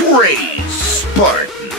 Spartan.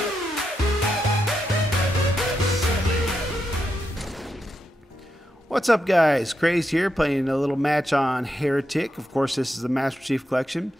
What's up, guys? Craze here, playing a little match on Heretic. Of course, this is the Master Chief Collection.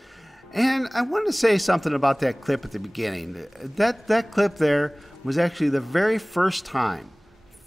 And I wanted to say something about that clip at the beginning. That, that clip there was actually the very first time,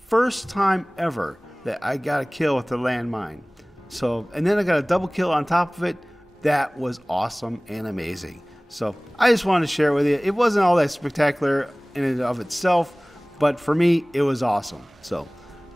first time ever that I got a kill with the landmine. So, and then I got a double kill on top of it. That was awesome and amazing. So, I just wanted to share it with you. It wasn't all that spectacular in and of itself, but for me, it was awesome. So,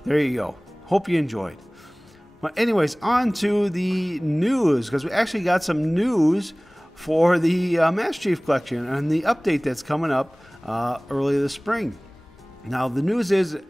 there you go. Hope you enjoyed. Well, anyways, on to the news because we actually got some news for the uh, Master Chief Collection and the update that's coming up uh, early this spring. Now, the news is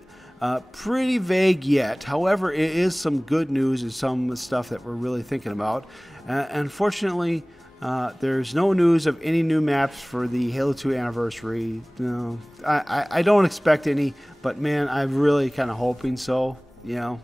uh, pretty vague yet. However, it is some good news and some stuff that we're really thinking about. Uh, unfortunately, uh, there's no news of any new maps for the Halo 2 anniversary. No, I, I, I don't expect any, but man, I'm really kind of hoping so you know,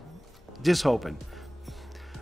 just hoping.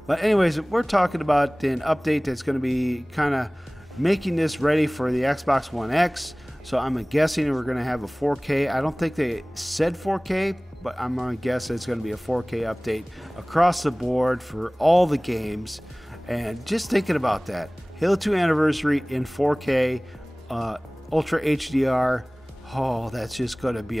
But anyways, we're talking about an update that's going to be kind of making this ready for the Xbox One X. So I'm guessing we're going to have a 4K. I don't think they said 4K, but I'm going to guess it's going to be a 4K update across the board for all the games. And just thinking about that, Halo 2 Anniversary in 4K, uh, Ultra HDR. Oh, that's just going to be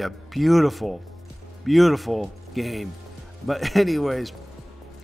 a beautiful, beautiful game. But anyways,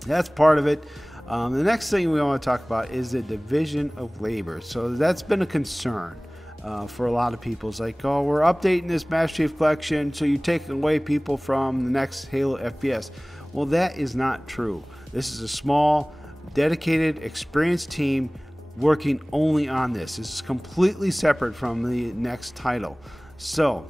that's part of it. Um, the next thing we want to talk about is the division of labor. So that's been a concern uh, for a lot of people. It's like, oh, we're updating this Master Chief Collection, so you're taking away people from the next Halo FPS. Well, that is not true. This is a small, dedicated, experienced team working only on this. This is completely separate from the next title. So,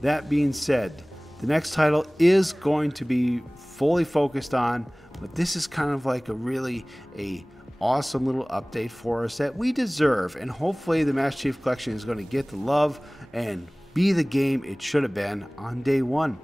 that being said, the next title is going to be fully focused on, but this is kind of like a really a awesome little update for us that we deserve. And hopefully the Master Chief Collection is going to get the love and be the game it should have been on day one.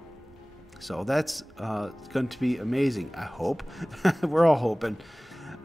So that's uh, going to be amazing. I hope. We're all hoping.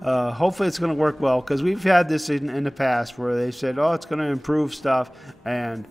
Uh, hopefully it's going to work well because we've had this in, in the past where they said, "Oh, it's going to improve stuff," and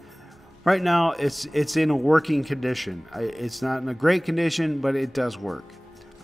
right now it's it's in a working condition. I, it's not in a great condition, but it does work.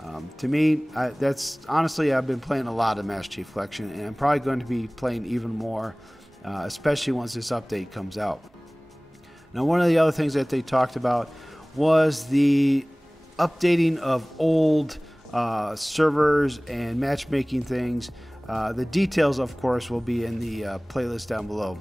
Um, to me, I, that's honestly I've been playing a lot of Master Chief Collection, and I'm probably going to be playing even more, uh, especially once this update comes out. Now, one of the other things that they talked about was the updating of old uh, servers and matchmaking things. Uh, the details, of course, will be in the uh, playlist down below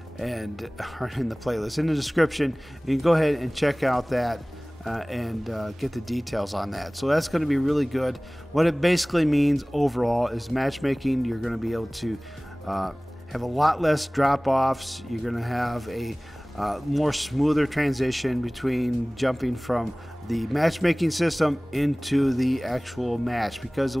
and are in the playlist in the description. You can go ahead and check out that uh, and uh, get the details on that. So that's going to be really good. What it basically means overall is matchmaking. You're going to be able to uh, have a lot less drop offs. You're going to have a uh, more smoother transition between jumping from the matchmaking system into the actual match. Because the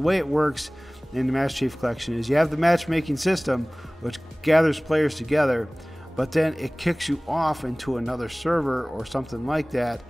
way it works in the Master Chief Collection is you have the matchmaking system which gathers players together but then it kicks you off into another server or something like that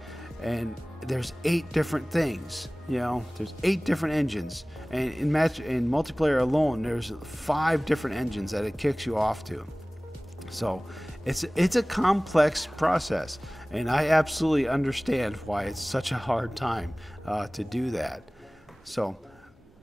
and there's eight different things you know? There's eight different engines. And in match in multiplayer alone there's five different engines that it kicks you off to. So it's it's a complex process and i absolutely understand why it's such a hard time uh, to do that so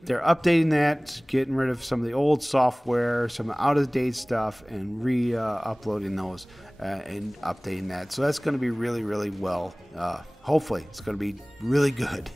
they're updating that, getting rid of some of the old software, some out of date stuff, and re uh, uploading those uh, and updating that. So that's going to be really, really well. Uh, hopefully, it's going to be really good.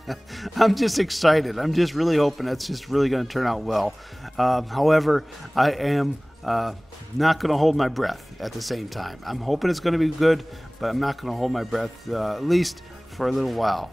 I'm just excited. I'm just really hoping that's just really going to turn out well. Um, however, I am uh, not going to hold my breath at the same time. I'm hoping it's going to be good, but I'm not going to hold my breath uh, at least for a little while.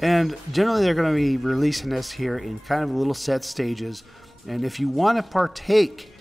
And generally, they're going to be releasing this here in kind of little set stages. And if you want to partake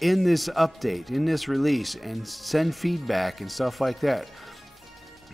in this update, in this release, and send feedback and stuff like that,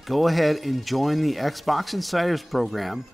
go ahead and join the Xbox Insiders program.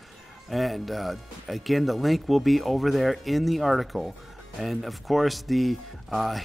And uh, again, the link will be over there in the article. And of course, the uh,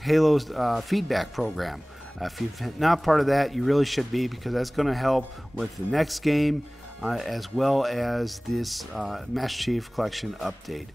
Halo's uh, feedback program. Uh, if you're not part of that, you really should be because that's going to help with the next game uh, as well as this uh, Master Chief Collection update.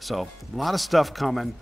So, a lot of stuff coming.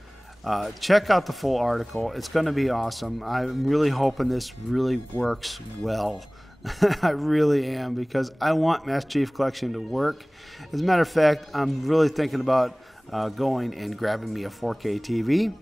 Uh, check out the full article. It's going to be awesome. I'm really hoping this really works well. I really am because I want Master Chief Collection to work. As a matter of fact, I'm really thinking about uh, going and grabbing me a 4K TV,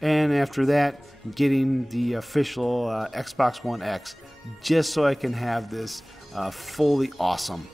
and after that, getting the official uh, Xbox One X just so I can have this uh, fully awesome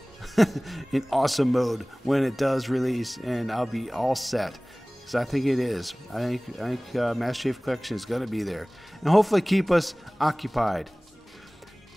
in awesome mode when it does release, and I'll be all set. Because I think it is. I think I think uh, Master Chief Collection is going to be there, and hopefully keep us occupied.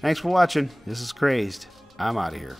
Thanks for watching. This is Crazed. I'm out of here.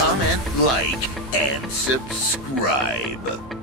Comment, like, and subscribe.